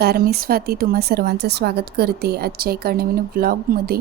नमस्कार मी स्वाती तुम्हा सर्वांचं स्वागत करते. आजच्या एका नवीन ब्लॉगमध्ये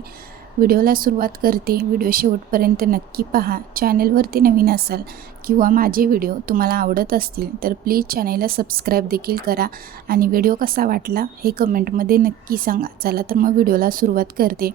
व्हिडिओला सुरुवात करते. व्हिडिओ शेवटपर्यंत नक्की पहा. चॅनलवरती नवीन असाल किंवा माझे व्हिडिओ तुम्हाला आवडत असतील तर प्लीज चॅनेलला सबस्क्राईब देखील करा आणि व्हिडिओ कसा वाटला हे कमेंटमध्ये नक्की सांगा. चला तर मग व्हिडिओला सुरुवात करते.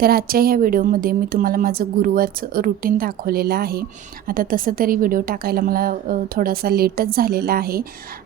तर आजच्या ह्या व्हिडिओमध्ये मी तुम्हाला माझं गुरुवारचं रुटीन दाखवलेलं आहे. आता तसं तरी व्हिडिओ टाकायला मला थोडासा लेटच झालेला आहे.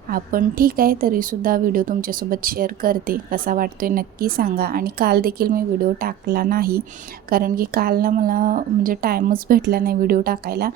आपण ठीक आहे तरीसुद्धा व्हिडिओ तुमच्यासोबत शेअर करते. कसा वाटतो आहे नक्की सांगा. आणि काल देखील मी व्हिडिओ टाकला नाही कारण की काल ना मला म्हणजे टाईमच भेटला नाही व्हिडिओ टाकायला.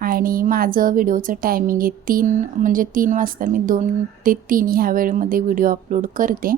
आणि माझं व्हिडिओचं टायमिंग आहे तीन म्हणजे तीन वाजता मी दोन ते तीन ह्या वेळेमध्ये व्हिडिओ अपलोड करते.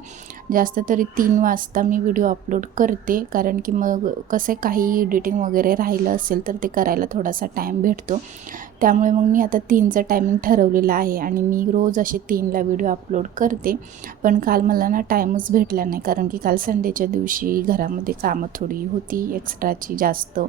जास्त तरी तीन वाजता मी व्हिडिओ अपलोड करते कारण की मग कसं काही एडिटिंग वगैरे राहिलं असेल तर ते करायला थोडासा टाईम भेटतो. त्यामुळे मग मी आता तीनचं टायमिंग ठरवलेलं आहे आणि मी रोज असे तीनला व्हिडिओ अपलोड करते. पण काल मला ना टाईमच भेटला नाही कारण की काल संडेच्या दिवशी घरामध्ये कामं थोडी होती एक्स्ट्राची जास्त.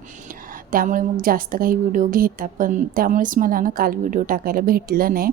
त्यामुळे मग जास्त काही व्हिडिओ घेता पण त्यामुळेच मला ना काल व्हिडिओ टाकायला भेटलं नाही.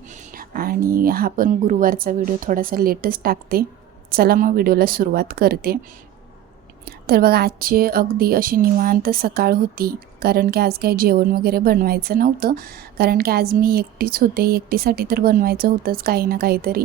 आणि हा पण गुरुवारचा व्हिडिओ थोडासा लेटच टाकते. चला मग व्हिडिओला सुरुवात करते. तर बघा आजची अगदी अशी निवांत सकाळ होती. कारण की आज काही जेवण वगैरे बनवायचं नव्हतं. कारण की आज मी एकटीच होते. एकटीसाठी तर बनवायचं होतंच काही ना काहीतरी.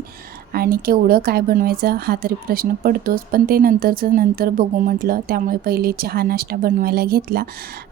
आणि केवढं काय बनवायचं हा तरी प्रश्न पडतोच. पण ते नंतरचं नंतर बघू म्हटलं. त्यामुळे पहिले चहा नाश्ता बनवायला घेतला.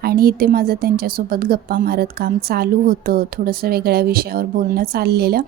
आणि इथे माझं त्यांच्यासोबत गप्पा मारत काम चालू होतं. थोडंसं वेगळ्या विषयावर बोलणं चाललेलं.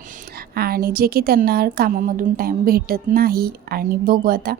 आणि जे की त्यांना कामामधून टाईम भेटत नाही. आणि बघू आता.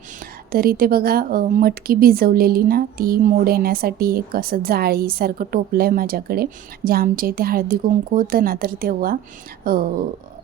तरी ते बघा मटकी भिज भिजवलेली ना ती मोड येण्यासाठी एक असं जाळीसारखं टोपलं आहे माझ्याकडे जे आमच्या इथे हळदी कुंकू होतं ना तर तेव्हा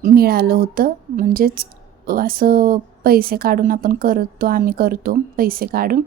मिळालं होतं. म्हणजेच असं पैसे काढून आपण करतो आम्ही करतो पैसे काढून.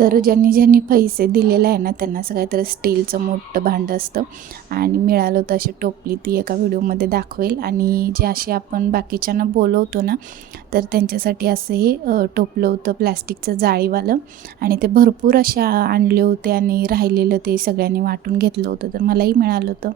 तर ज्यांनी ज्यांनी पैसे दिलेले आहे ना त्यांना असं काहीतरी स्टीलचं मोठं भांडं असतं. आणि मिळालं होतं अशी टोपली ती एका व्हिडिओमध्ये दाखवेल. आणि जे असे आपण बाकीच्यांना बोलवतो ना तर त्यांच्यासाठी असं हे टोपलं होतं प्लॅस्टिकचं जाळीवालं. आणि ते भरपूर अशा आणले होते आणि राहिलेलं ते सगळ्यांनी वाटून घेतलं होतं तर मलाही मिळालं होतं.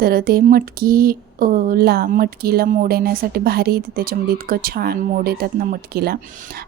तर ते मटकी ला मटकीला मोड येण्यासाठी भारी येते. त्याच्यामध्ये इतकं छान मोड येतात ना मटकीला.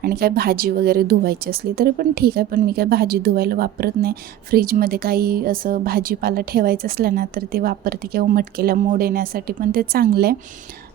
आणि काय भाजी वगैरे धुवायची असली तरी पण ठीक आहे. पण मी काय भाजी धुवायला वापरत नाही. फ्रीजमध्ये काही असं भाजीपाला ठेवायचं असलं ना तर ते वापरते. किंवा मटकीला मोड येण्यासाठी पण ते चांगलं आहे.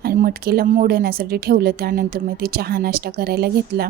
आणि मटकीला मोड येण्यासाठी ठेवलं. त्यानंतर मी ते चहा नाश्ता करायला घेतला.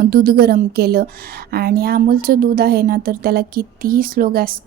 दूध गरम केलं. आणि अमूलचं दूध आहे ना तर त्याला कितीही स्लो गॅस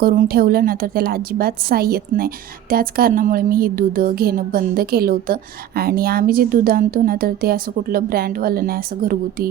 करून ठेवलं ना तर त्याला अजिबात साई येत नाही. त्याच कारणामुळे मी हे दूध घेणं बंद केलं होतं. आणि आम्ही जे दूध आणतो ना तर ते असं कुठलं ब्रँडवालं नाही असं घरगुती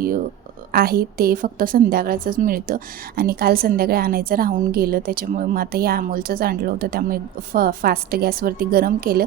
आहे ते फक्त संध्याकाळचंच मिळतं. आणि काल संध्याकाळी आणायचं राहून गेलं त्याच्यामुळे मग आता हे अमोलचंच आणलं होतं. त्यामुळे फ फास्ट गॅसवरती गरम केलं.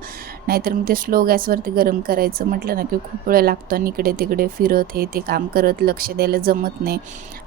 नाहीतर मग ते स्लो गॅसवरती गरम करायचं म्हटलं ना की खूप वेळ लागतो. आणि इकडे तिकडे फिरत हे ते काम करत लक्ष द्यायला जमत नाही.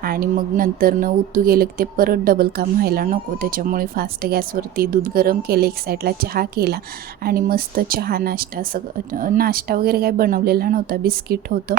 आणि मग नंतर न उतू गेलं की ते परत डबल काम व्हायला नको. त्याच्यामुळे फास्ट गॅसवरती दूध गरम केलं एक साईडला चहा केला. आणि मस्त चहा नाश्ता असं नाश्ता वगैरे काही बनवलेला नव्हता बिस्किट होतं.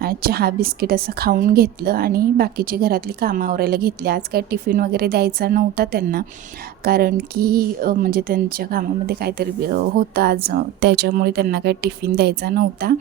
आणि चहा बिस्किट असं खाऊन घेतलं आणि बाकीची घरातली कामं आवरायला घेतली. आज काय टिफिन वगैरे द्यायचा नव्हता त्यांना. कारण की म्हणजे त्यांच्या कामामध्ये काहीतरी होतं आज. त्याच्यामुळे त्यांना काही टिफिन द्यायचा नव्हता.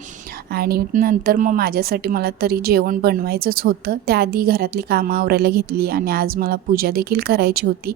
आणि नंतर मग माझ्यासाठी मला तरी जेवण बनवायचंच होतं. त्याआधी घरातली कामं आवरायला घेतली आणि आज मला पूजा देखील करायची होती.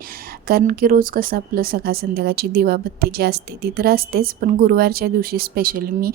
कारण की रोज कसं आपलं सकाळ संध्याकाळची दिवाबत्ती जी असते ती तर असतेच. पण गुरुवारच्या दिवशी स्पेशली मी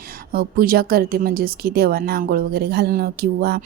पूजा करते. म्हणजेच की देवांना आंघोळ वगैरे घालणं किंवा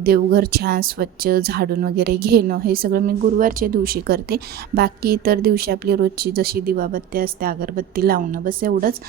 देव देवघर छान स्वच्छ झाडून वगैरे घेणं हे सगळं मी गुरुवारच्या दिवशी करते. बाकी इतर दिवशी आपली रोजची जशी दिवाबत्ती असते अगरबत्ती लावणं बस एवढंच.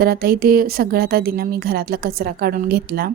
तर आता इथे सगळ्यात आधी ना मी घरातला कचरा काढून घेतला.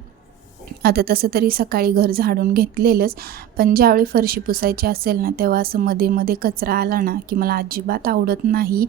आता तसं तरी सकाळी घर झाडून घेतलेलंच पण ज्यावेळी फरशी पुसायची असेल ना तेव्हा असं मध्ये मध्ये कचरा आला ना की मला अजिबात आवडत नाही.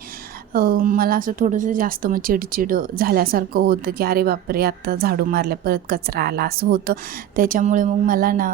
मला असं थोडंसं जास्त मग चिडचिड झाल्यासारखं होतं की अरे बापरे आता झाडू मारल्या परत कचरा आला असं होतं. त्याच्यामुळे मग मला ना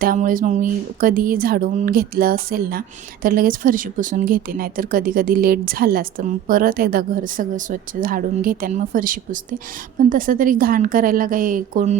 त्यामुळेच मग मी कधीही झाडून घेतलं असेल ना तर लगेच फरशी पुसून घेते. नाहीतर कधी कधी लेट झालाच तर मग परत एकदा घर सगळं स्वच्छ झाडून घेते आणि मग फरशी पुसते. पण तसं तरी घाण करायला काही कोण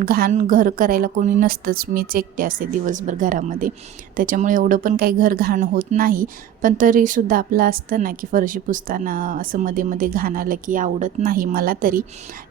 घाण घर करायला कोणी नसतंच. मीच एकटे असते दिवसभर घरामध्ये. त्याच्यामुळे एवढं पण काही घर घाण होत नाही. पण तरीसुद्धा आपलं असतं ना की फरशी पुसताना असं मध्ये मध्ये घाण आलं की आवडत नाही मला तरी.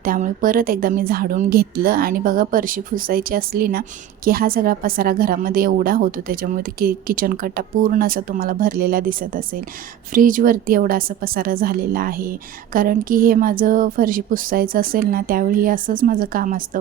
त्यामुळे परत एकदा मी झाडून घेतलं आणि बघा फरशी पुसायची असली ना की हा सगळा पसारा घरामध्ये एवढा होतो त्याच्यामुळे ते कि किचन कट्टा पूर्ण असा तुम्हाला भरलेला दिसत असेल. फ्रीजवरती एवढा असा पसारा झालेला आहे. कारण की हे माझं फरशी पुसायचं असेल ना त्यावेळी असंच माझं काम असतं.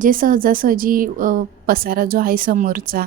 जे सहजासहजी पसारा जो आहे समोरचा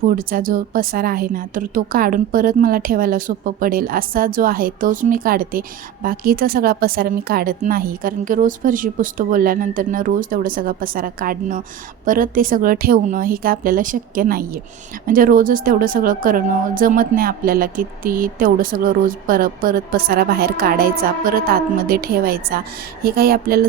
पुढचा जो पसारा आहे ना तर तो काढून परत मला ठेवा ठेवायला सोपं पडेल असा जो आहे तोच मी काढते. बाकीचा सगळा पसारा मी काढत नाही कारण की रोज फरशी पुसतो बोलल्यानंतर ना रोज तेवढं सगळा पसारा काढणं परत ते सगळं ठेवणं हे काय आपल्याला शक्य नाही आहे म्हणजे रोजच तेवढं सगळं करणं जमत नाही आपल्याला की ती तेवढं सगळं रोज परत परत पसारा बाहेर काढायचा परत आतमध्ये ठेवायचा हे काही आपल्याला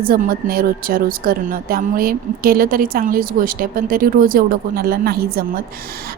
जमत नाही रोजच्या रोज करणं. त्यामुळे केलं तरी चांगलीच गोष्ट आहे पण तरी रोज एवढं कोणाला नाही जमत.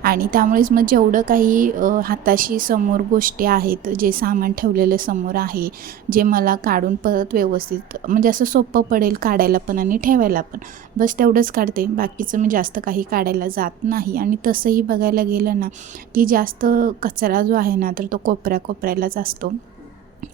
आणि त्यामुळेच मग जेवढं काही हाताशी समोर गोष्टी आहेत जे सामान ठेवलेलं समोर आहे जे मला काढून परत व्यवस्थित म्हणजे असं सोपं पडेल काढायला पण आणि ठेवायला पण. बस तेवढंच काढते बाकीचं मी जास्त काही काढायला जात नाही. आणि तसंही बघायला गेलं ना की जास्त कचरा जो आहे ना तर तो कोपऱ्या कोपऱ्यालाच असतो.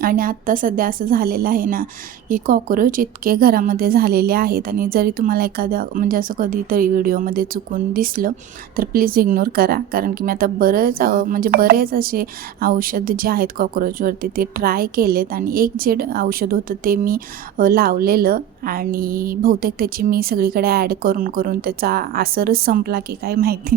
आणि आत्ता सध्या असं झालेलं आहे ना की कॉक्रोच इतके घरामध्ये झालेले आहेत आणि जरी तुम्हाला एखाद्या म्हणजे असं कधीतरी व्हिडिओमध्ये चुकून दिसलं तर प्लीज इग्नोर करा. कारण की मी आता बरेच म्हणजे बरेच असे औषध जे आहेत कॉक्रोचवरती ते ट्राय केलेत आणि एक जे औषध होतं ते मी लावलेलं आणि बहुतेक त्याची मी सगळीकडे ॲड करून करून त्याचा आसरच संपला की काय माहिती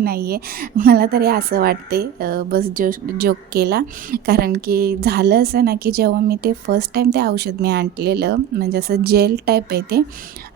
नाही आहे मला तरी असं वाटते बस जो जोक केला. कारण की झालं असं ना की जेव्हा मी ते फर्स्ट टाईम ते औषध मी आणलेलं म्हणजे असं जेल टाईप आहे ते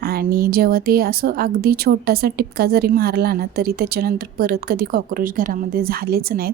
आणि जेव्हा ते असं अगदी छोटासा टिपका जरी मारला ना तरी त्याच्यानंतर परत कधी कॉक्रोच घरामध्ये झालेच नाहीत.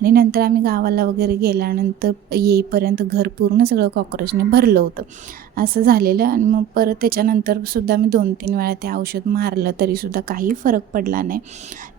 आणि नंतर आम्ही गावाला वगैरे गेल्यानंतर येईपर्यंत घर पूर्ण सगळं कॉक्रोचने भरलं होतं. असं झालेलं आणि मग परत त्याच्यानंतरसुद्धा मी दोन तीन वेळा ते औषध मारलं तरीसुद्धा काही फरक पडला नाही.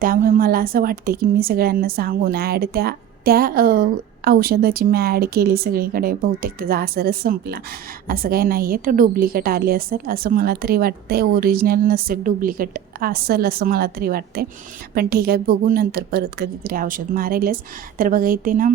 त्यामुळे मला असं वाटते की मी सगळ्यांना सांगून ॲड त्या त्या औषधाची मी ॲड केली सगळीकडे बहुतेक त्याचा आसरच संपला. असं काही नाही आहे तर डुप्लिकेट आले असेल असं मला तरी वाटतं आहे ओरिजिनल नसेल डुप्लिकेट असेल असं मला तरी वाटते पण ठीक आहे बघू नंतर परत कधीतरी औषध मारेलच. तर बघा इथे ना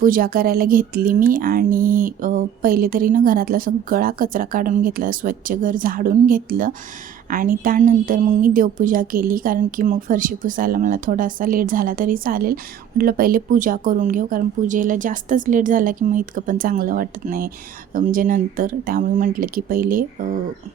पूजा करायला घेतली मी आणि पहिले तरी ना घरातला सगळा कचरा काढून घेतला स्वच्छ घर झाडून घेतलं. आणि त्यानंतर मग मी देवपूजा केली कारण की मग फरशी पुसायला मला थोडासा लेट झाला तरी चालेल. म्हटलं पहिले पूजा करून घेऊ कारण पूजेला जास्तच लेट झाला की मग इतकं पण चांगलं वाटत नाही. म्हणजे नंतर त्यामुळे म्हटलं की पहिले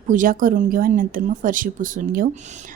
पूजा करून घेऊ आणि नंतर मग फरशी पुसून घेऊ.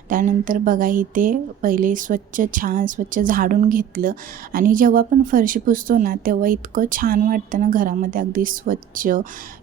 त्यानंतर बघा इथे पहिले स्वच्छ छान स्वच्छ झाडून घेतलं. आणि जेव्हा पण फरशी पुसतो ना तेव्हा इतकं छान वाटतं ना घरामध्ये. अगदी स्वच्छ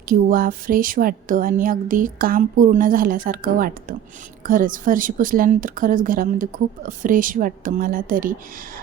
किंवा फ्रेश वाटतं आणि अगदी काम पूर्ण झाल्यासारखं वाटतं. खरंच फरशी पुसल्यानंतर खरंच घरामध्ये खूप फ्रेश वाटतं मला तरी.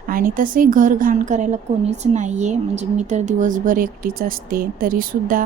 आणि तसंही घर घाण करायला कोणीच नाही आहे म्हणजे मी तर दिवसभर एकटीच असते. तरीसुद्धा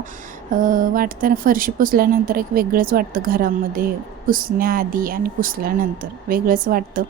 वाटतं ना फरशी पुसल्यानंतर एक वेगळंच वाटतं घरामध्ये पुसण्याआधी आणि पुसल्यानंतर. वेगळंच वाटतं.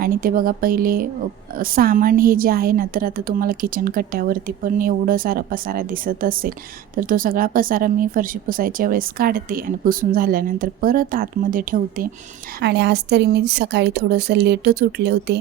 आणि ते बघा पहिले सामान हे जे आहे ना तर आता तुम्हाला किचन कट्ट्यावरती पण एवढं सारा पसारा दिसत असेल तर तो सगळा पसारा मी फरशी पुसायच्या वेळेस काढते आणि पुसून झाल्यानंतर परत आतमध्ये ठेवते. आणि आज तरी मी सकाळी थोडंसं लेटच उठले होते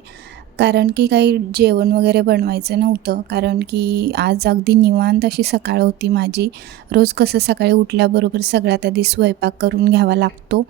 कारण की काही जेवण वगैरे बनवायचं नव्हतं कारण की आज अगदी निवांत अशी सकाळ होती माझी. रोज कसं सकाळी उठल्याबरोबर सगळ्यात आधी स्वयंपाक करून घ्यावा लागतो.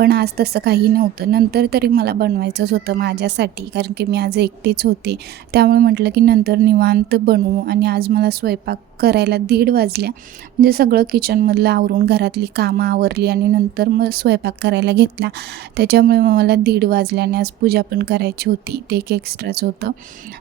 पण आज तसं काही नव्हतं. नंतर तरी मला बनवायचंच होतं माझ्यासाठी कारण की मी आज एकटीच होते. त्यामुळे म्हटलं की नंतर निवांत बनवू. आणि आज मला स्वयंपाक करायला दीड वाजल्या. म्हणजे सगळं किचनमधलं आवरून घरातली कामं आवरली आणि नंतर मग स्वयंपाक करायला घेतला. त्याच्यामुळे मग मला दीड वाजल्या आणि आज पूजा पण करायची होती. ते एक एक्स्ट्राच होतं.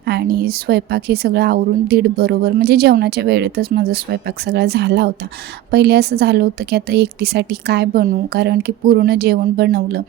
आणि स्वयंपाक हे सगळं आवरून दीड बरोबर म्हणजे जेवणाच्या वेळेतच माझा स्वयंपाक सगळा झाला होता. पहिले असं झालं होतं की आता एकटीसाठी काय बनवू? कारण की पूर्ण जेवण बनवलं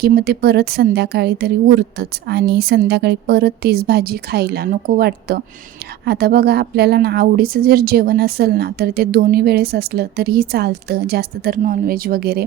की मग ते परत संध्याकाळी तरी उरतंच आणि संध्याकाळी परत तीच भाजी खायला नको वाटतं. आता बघा आपल्याला ना आवडीचं जर जेवण असेल ना तर ते दोन्ही वेळेस असलं तरीही चालतं जास्त तर नॉनव्हेज वगैरे.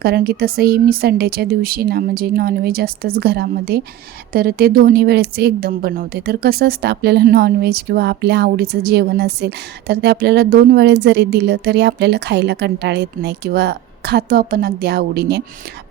कारण की तसंही मी संडेच्या दिवशी ना म्हणजे नॉनव्हेज असतंच घरामध्ये तर ते दोन्ही वेळेचं एकदम बनवते. तर कसं असतं आपल्याला नॉनव्हेज किंवा आपल्या आवडीचं जेवण असेल तर ते आपल्याला दोन वेळेस जरी दिलं तरी आपल्याला खायला कंटाळ येत नाही किंवा खातो आपण अगदी आवडीने.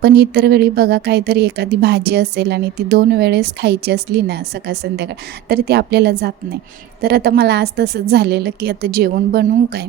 पण इतर वेळी बघा काहीतरी एखादी भाजी असेल आणि ती दोन वेळेस खायची असली ना सकाळ संध्याकाळ तर ती आपल्याला जात नाही. तर आता मला आज तसंच झालेलं की आता जेवण बनवू काय?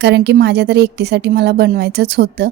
कारण की माझ्या तर एकटीसाठी मला बनवायचंच होतं.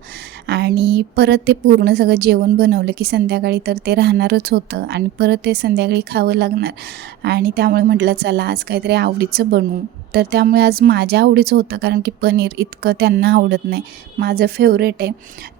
आणि परत ते पूर्ण सगळं जेवण बनवलं की संध्याकाळी तर ते राहणारच होतं. आणि परत ते संध्याकाळी खावं लागणार. आणि त्यामुळे म्हटलं चला आज काहीतरी आवडीचं बनवू. तर त्यामुळे आज माझ्या आवडीचं होतं कारण की पनीर इतकं त्यांना आवडत नाही. माझं फेवरेट आहे.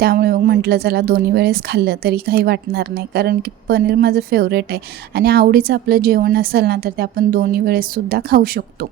त्यामुळे मग म्हटलं चला दोन्ही वेळेस खाल्लं तरी काही वाटणार नाही. कारण की पनीर माझं फेवरेट आहे. आणि आवडीचं आपलं जेवण असेल ना तर ते आपण दोन्ही वेळेससुद्धा खाऊ शकतो.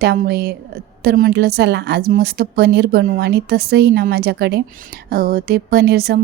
त्यामुळे तर म्हटलं चला आज मस्त पनीर बनवू. आणि तसंही ना माझ्याकडे ते पनीरचा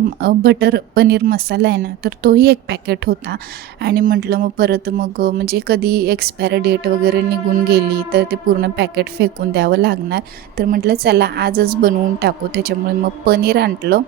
बटर पनीर मसाला आहे ना तर तोही एक पॅकेट होता. आणि म्हटलं मग परत मग म्हणजे कधी एक्सपायर डेट वगैरे निघून गेली तर ते पूर्ण पॅकेट फेकून द्यावं लागणार. तर म्हटलं चला आजच बनवून टाकू. त्याच्यामुळे मग पनीर आणलं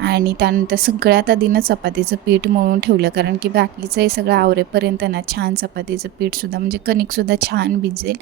आणि त्यानंतर सगळ्यात आधी ना चपातीचं पीठ मळून ठेवलं. कारण की बाकीचं हे सगळं आवरेपर्यंत ना छान चपातीचं पीठसुद्धा म्हणजे कणिकसुद्धा छान भिजेल.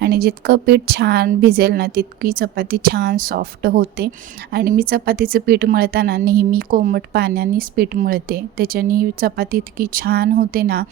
आणि जितकं पीठ छान भिजेल ना तितकी चपाती छान सॉफ्ट होते. आणि मी चपातीचं पीठ मळताना नेहमी कोमट पाण्यानेच पीठ मळते. त्याच्याने चपाती इतकी छान होते ना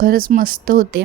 खरंच मस्त होते.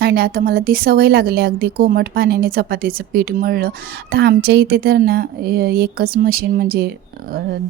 आणि आता मला ती सवय लागली अगदी कोमट पाण्याने चपातीचं पीठ मळलं. तर आमच्या इथे तर ना एकच मशीन म्हणजे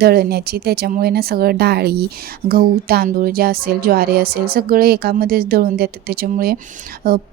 दळण्याची. त्याच्यामुळे ना सगळं डाळी गहू तांदूळ जे असेल ज्वारी असेल सगळं एकामध्येच दळून देतात. त्याच्यामुळे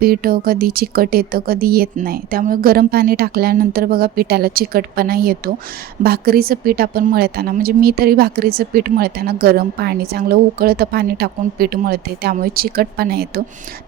पीठ कधी चिकट येतं कधी येत नाही. त्यामुळे गरम पाणी टाकल्यानंतर बघा पिठाला चिकटपणा येतो. भाकरीचं पीठ आपण मळताना म्हणजे मी तरी भाकरीचं पीठ मळताना गरम पाणी चांगलं उकळतं पाणी टाकून पीठ मळते. त्यामुळे चिकटपणा येतो.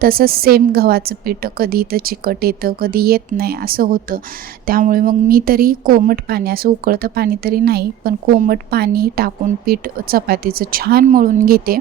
तसंच सेम गव्हाचं पीठ कधी इथं चिकट येतं कधी येत नाही असं होतं. त्यामुळे मग मी तरी कोमट पाणी असं उकळतं पाणी तरी नाही पण कोमट पाणी टाकून पीठ चपातीचं छान मळून घेते.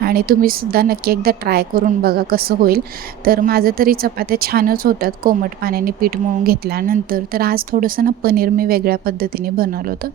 आणि तुम्ही सुद्धा नक्की एकदा ट्राय करून बघा कसं होईल. तर माझं तरी चपात्या छानच होतात कोमट पाण्याने पीठ मळून घेतल्यानंतर. तर आज थोडंसं ना पनीर मी वेगळ्या पद्धतीने बनवलं होतं.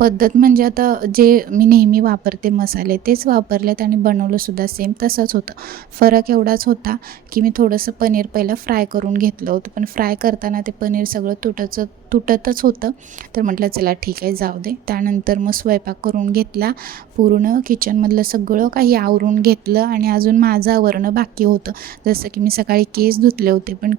पद्धत म्हणजे आता जे मी नेहमी वापरते मसाले तेच वापरलेत आणि बनवलंसुद्धा सेम तसंच होतं. फरक एवढाच होता की मी थोडंसं पनीर पहिलं फ्राय करून घेतलं होतं पण फ्राय करताना ते पनीर सगळं तुटाचं तुटतच होतं. तर म्हटलं चला ठीक आहे जाऊ दे. त्यानंतर मग स्वयंपाक करून घेतला. पूर्ण किचनमधलं सगळं काही आवरून घेतलं आणि अजून माझं आवरणं बाकी होतं. जसं की मी सकाळी केस धुतले होते पण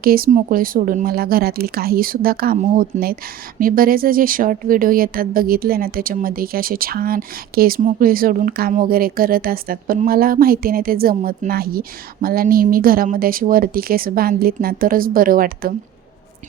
केस मोकळे सोडून मला घरातली काहीसुद्धा कामं होत नाहीत. मी बरेच जे शॉर्ट व्हिडिओ येतात बघितले ना त्याच्यामध्ये की असे छान केस मोकळे सोडून काम वगैरे करत असतात. पण मला माहिती नाही ते जमत नाही. मला नेहमी घरामध्ये अशी वरती केस बांधलीत ना तरच बरं वाटतं.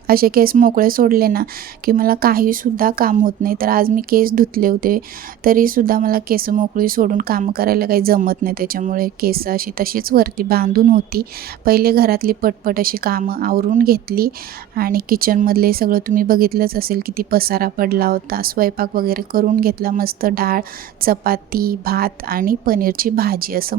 असे केस मोकळे सोडले ना की मला काहीसुद्धा काम होत नाही. तर आज मी केस धुतले होते तरीसुद्धा मला केस मोकळी सोडून काम करायला काही जमत नाही. त्याच्यामुळे केस अशी तशीच वरती बांधून होती. पहिले घरातली पटपट अशी कामं आवरून घेतली आणि किचनमधले सगळं तुम्ही बघितलंच असेल किती पसारा पडला होता. स्वयंपाक वगैरे करून घेतला मस्त डाळ चपाती भात आणि पनीरची भाजी. असं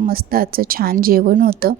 मस्त आजचं छान जेवण होतं.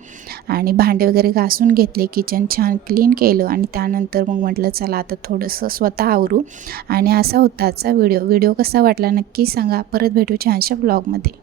आणि भांडे वगैरे घासून घेतले किचन छान क्लीन केलं आणि त्यानंतर मग म्हटलं चला आता थोडंसं स्वतः आवरू. आणि असा होता आजचा व्हिडिओ. व्हिडिओ कसा वाटला नक्की सांगा. परत भेटू छानशा ब्लॉगमध्ये